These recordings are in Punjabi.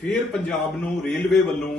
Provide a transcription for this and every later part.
ਫਿਰ ਪੰਜਾਬ ਨੂੰ ਰੇਲਵੇ ਵੱਲੋਂ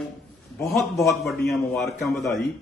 ਬਹੁਤ ਬਹੁਤ ਵੱਡੀਆਂ ਮੁਬਾਰਕਾਂ ਵਧਾਈ,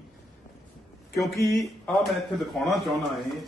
ਕਿਉਂਕਿ ਆ ਮੈਂ ਇੱਥੇ ਦਿਖਾਉਣਾ ਚਾਹੁੰਦਾ ਹਾਂ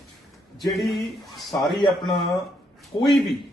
ਜਿਹੜੀ ਸਾਰੀ ਆਪਣਾ ਕੋਈ ਵੀ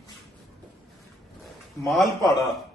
ਮਾਲ ਭਾੜਾ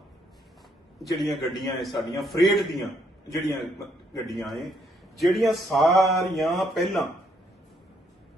ਜਿਹੜੀਆਂ ਗੱਡੀਆਂ ਐ ਸਾਡੀਆਂ, ਫਰੇਟ ਦੀਆਂ ਜਿਹੜੀਆਂ ਗੱਡੀਆਂ ਐ ਜਿਹੜੀਆਂ ਸਾਰੀਆਂ ਪਹਿਲਾਂ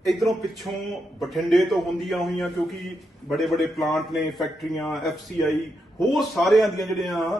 ਇਧਰੋਂ ਪਿੱਛੋਂ ਬਠਿੰਡੇ ਤੋਂ ਹੁੰਦੀਆਂ ਹੋਈਆਂ ਕਿਉਂਕਿ ਬੜੇ ਬੜੇ ਪਲਾਂਟ ਨੇ ਫੈਕਟਰੀਆਂ ਐਫਸੀਆਈ ਹੋਰ ਸਾਰਿਆਂ ਦੀਆਂ ਜਿਹੜੀਆਂ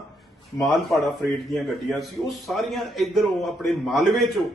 ਮਾਲ ਭਾੜਾ ਫਰੇਟ ਦੀਆਂ ਗੱਡੀਆਂ ਸੀ, ਉਹ ਸਾਰੀਆਂ ਇਧਰੋਂ ਆਪਣੇ ਮਾਲਵੇ ਚੋਂ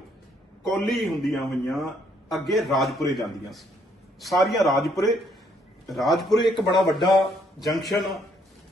ਕੌਲੀ ਹੁੰਦੀਆਂ ਹੋਈਆਂ ਅੱਗੇ ਰਾਜਪੁਰੇ ਜਾਂਦੀਆਂ ਸੀ। ਸਾਰੀਆਂ ਰਾਜਪੁਰੇ ਰਾਜਪੁਰੇ ਇੱਕ ਬੜਾ ਵੱਡਾ ਜੰਕਸ਼ਨ ਆ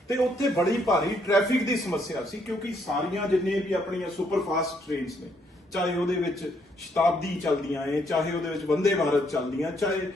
ਤੇ ਉੱਥੇ ਬੜੀ ਭਾਰੀ ਟ੍ਰੈਫਿਕ ਦੀ ਸਮੱਸਿਆ ਸੀ ਕਿਉਂਕਿ ਸਾਰੀਆਂ ਜਿੰਨੇ ਵੀ ਆਪਣੀਆਂ ਸੁਪਰ ਫਾਸਟ ਟ੍ਰੇਨਸ ਨੇ ਚਾਹੇ ਉਹਦੇ ਵਿੱਚ ਸ਼ਤਾਬਦੀ ਚੱਲਦੀਆਂ ਏ ਚਾਹੇ ਉਹਦੇ ਵਿੱਚ ਵੰਦੇ ਭਾਰਤ ਚੱਲਦੀਆਂ, ਚਾਹੇ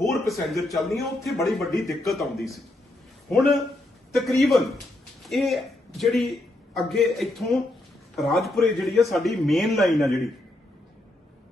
ਹੋਰ ਪੈਸੇਂਜਰ ਚੱਲਦੀਆਂ, ਉੱਥੇ ਬੜੀ ਵੱਡੀ ਦਿੱਕਤ ਆਉਂਦੀ ਸੀ। ਹੁਣ ਤਕਰੀਬਨ ਇਹ ਜਿਹੜੀ ਅੱਗੇ ਇੱਥੋਂ ਰਾਜਪੁਰੇ ਜਿਹੜੀ ਆ, ਸਾਡੀ ਮੇਨ ਲਾਈਨ ਆ ਜਿਹੜੀ,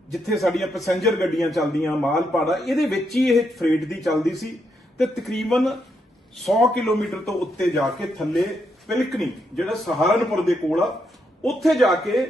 ਜਿੱਥੇ ਸਾਡੀਆਂ ਪੈਸੇਂਜਰ ਗੱਡੀਆਂ ਚੱਲਦੀਆਂ, ਮਾਲ ਭਾੜਾ, ਇਹਦੇ ਵਿੱਚ ਹੀ ਇਹ ਫਰੇਟ ਦੀ ਚੱਲਦੀ ਸੀ ਤੇ ਤਕਰੀਬਨ 100 ਕਿਲੋਮੀਟਰ ਤੋਂ ਉੱਤੇ ਜਾ ਕੇ ਥੱਲੇ ਪਿਲਕਣੀ, ਜਿਹੜਾ ਸਹਾਰਨਪੁਰ ਦੇ ਕੋਲ ਆ, ਉੱਥੇ ਜਾ ਕੇ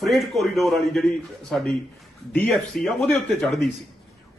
ਫਰੇਟ ਕੋਰੀਡੋਰ ਵਾਲੀ ਜਿਹੜੀ ਸਾਡੀ ਡੀਐਫਸੀ ਆ, ਉਹਦੇ ਉੱਤੇ ਚੜ੍ਹਦੀ ਸੀ।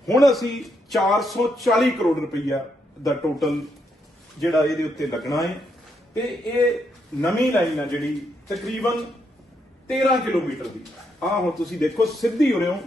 ਹੁਣ ਅਸੀਂ 440 ਕਰੋੜ ਰੁਪਈਆ ਦਾ ਟੋਟਲ ਜਿਹੜਾ ਇਹਦੇ ਉੱਤੇ ਲੱਗਣਾ ਹੈ ਤੇ ਇਹ ਨਵੀਂ ਲਾਈਨ ਆ ਜਿਹੜੀ ਤਕਰੀਬਨ 13 ਕਿਲੋਮੀਟਰ ਦੀ। ਆ ਹੁਣ ਤੁਸੀਂ ਦੇਖੋ, ਸਿੱਧੀ ਉਰਿਓ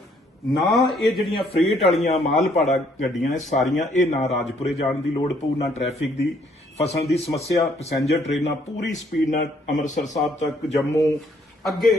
ਨਾ ਇਹ ਜਿਹੜੀਆਂ ਫਰੇਟ ਵਾਲੀਆਂ ਮਾਲ ਭਾੜਾ ਗੱਡੀਆਂ ਇਹ ਸਾਰੀਆਂ, ਇਹ ਨਾ ਰਾਜਪੁਰੇ ਜਾਣ ਦੀ ਲੋੜ ਪਊ, ਨਾ ਟ੍ਰੈਫਿਕ ਦੀ ਫਸਣ ਦੀ ਸਮੱਸਿਆ, ਪੈਸੇਂਜਰ ਟ੍ਰੇਨਾਂ ਪੂਰੀ ਸਪੀਡ ਨਾਲ ਅੰਮ੍ਰਿਤਸਰ ਸਾਹਿਬ ਤੱਕ, ਜੰਮੂ, ਅੱਗੇ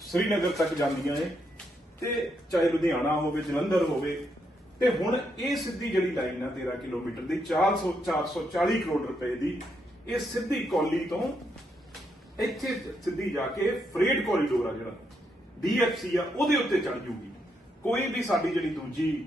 ਸ੍ਰੀਨਗਰ ਤੱਕ ਜਾਂਦੀਆਂ ਏ, ਤੇ ਚਾਹੇ ਲੁਧਿਆਣਾ ਹੋਵੇ, ਜਲੰਧਰ ਹੋਵੇ, ਤੇ ਹੁਣ ਇਹ ਸਿੱਧੀ ਜਿਹੜੀ ਲਾਈਨ ਆ 13 ਕਿਲੋਮੀਟਰ ਦੀ 400 440 ਕਰੋੜ ਰੁਪਏ ਦੀ, ਇਹ ਸਿੱਧੀ ਕੌਲੀ ਤੋਂ ਇੱਥੇ ਸਿੱਧੀ ਜਾ ਕੇ ਫਰੇਡ ਕੋਰੀਡੋਰ ਆ ਜਿਹੜਾ ਡੀਐਫਸੀ ਆ, ਉਹਦੇ ਉੱਤੇ ਚੜ ਜੂਗੀ। ਕੋਈ ਵੀ ਸਾਡੀ ਜਿਹੜੀ ਦੂਜੀ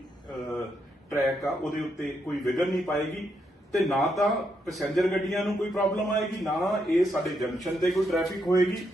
ਟਰੈਕ ਆ, ਉਹਦੇ ਉੱਤੇ ਕੋਈ ਵਿਗੜ ਨਹੀਂ ਪਾਏਗੀ, ਤੇ ਨਾ ਤਾਂ ਪੈਸੇਂਜਰ ਗੱਡੀਆਂ ਨੂੰ ਕੋਈ ਪ੍ਰੋਬਲਮ ਆਏਗੀ, ਨਾ ਇਹ ਸਾਡੇ ਜੰਕਸ਼ਨ ਤੇ ਕੋਈ ਟ੍ਰੈਫਿਕ ਹੋਏਗੀ।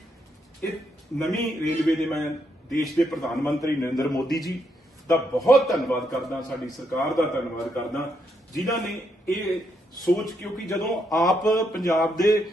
ਇਹ ਨਵੀਂ ਰੇਲਵੇ ਦੇ ਮੈਂ ਦੇਸ਼ ਦੇ ਪ੍ਰਧਾਨ ਮੰਤਰੀ ਨਰਿੰਦਰ ਮੋਦੀ ਜੀ ਦਾ ਬਹੁਤ ਧੰਨਵਾਦ ਕਰਦਾ, ਸਾਡੀ ਸਰਕਾਰ ਦਾ ਧੰਨਵਾਦ ਕਰਦਾ, ਜਿਨ੍ਹਾਂ ਨੇ ਇਹ ਸੋਚ, ਕਿਉਂਕਿ ਜਦੋਂ ਆਪ ਪੰਜਾਬ ਦੇ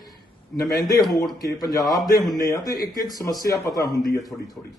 ਨੁਮਾਇੰਦੇ ਹੋੜ ਕੇ ਪੰਜਾਬ ਦੇ ਹੁੰਨੇ ਆ, ਤੇ ਇੱਕ ਇੱਕ ਸਮੱਸਿਆ ਪਤਾ ਹੁੰਦੀ ਹੈ ਥੋੜੀ ਥੋੜੀ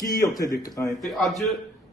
ਕੀ ਉੱਥੇ ਦਿੱਕਤਾਂ ਹੈ ਤੇ ਅੱਜ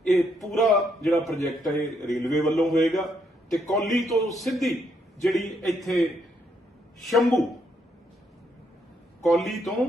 ਇਹ ਪੂਰਾ ਜਿਹੜਾ ਪ੍ਰੋਜੈਕਟ ਹੈ, ਇਹ ਰੇਲਵੇ ਵੱਲੋਂ ਹੋਏਗਾ, ਤੇ ਕੌਲੀ ਤੋਂ ਸਿੱਧੀ ਜਿਹੜੀ ਇੱਥੇ ਸ਼ੰਭੂ, ਕੌਲੀ ਤੋਂ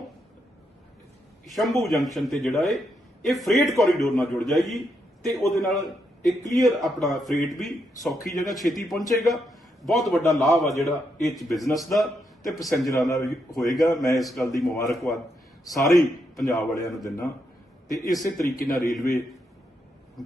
ਸ਼ੰਭੂ ਜੰਕਸ਼ਨ ਤੇ ਜਿਹੜਾ ਹੈ ਇਹ ਫਰੇਟ ਕੋਰੀਡੋਰ ਨਾਲ ਜੁੜ ਜਾਏਗੀ ਤੇ ਉਹਦੇ ਨਾਲ ਇਹ ਕਲੀਅਰ ਆਪਣਾ ਫਰੇਟ ਵੀ ਸੌਖੀ ਜਗ੍ਹਾ ਛੇਤੀ ਪਹੁੰਚੇਗਾ। ਬਹੁਤ ਵੱਡਾ ਲਾਭ ਆ ਜਿਹੜਾ ਇਹ ਚ ਬਿਜ਼ਨਸ ਦਾ ਤੇ ਪੈਸੇਂਜਰਾਂ ਦਾ ਵੀ ਹੋਏਗਾ। ਮੈਂ ਇਸ ਗੱਲ ਦੀ ਮੁਬਾਰਕਬਾਦ ਸਾਰੇ ਪੰਜਾਬ ਵਾਲਿਆਂ ਨੂੰ ਦਿੰਦਾ। ਤੇ ਇਸੇ ਤਰੀਕੇ ਨਾਲ ਰੇਲਵੇ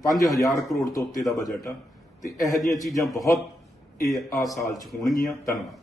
5000 ਕਰੋੜ ਤੋਂ ਉੱਤੇ ਦਾ ਬਜਟ ਆ। ਤੇ ਇਹੋ ਜਿਹੀਆਂ ਚੀਜ਼ਾਂ ਬਹੁਤ ਇਹ ਆ ਸਾਲ ਚ ਹੋਣਗੀਆਂ। ਧੰਨਵਾਦ।